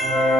Música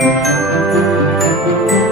Música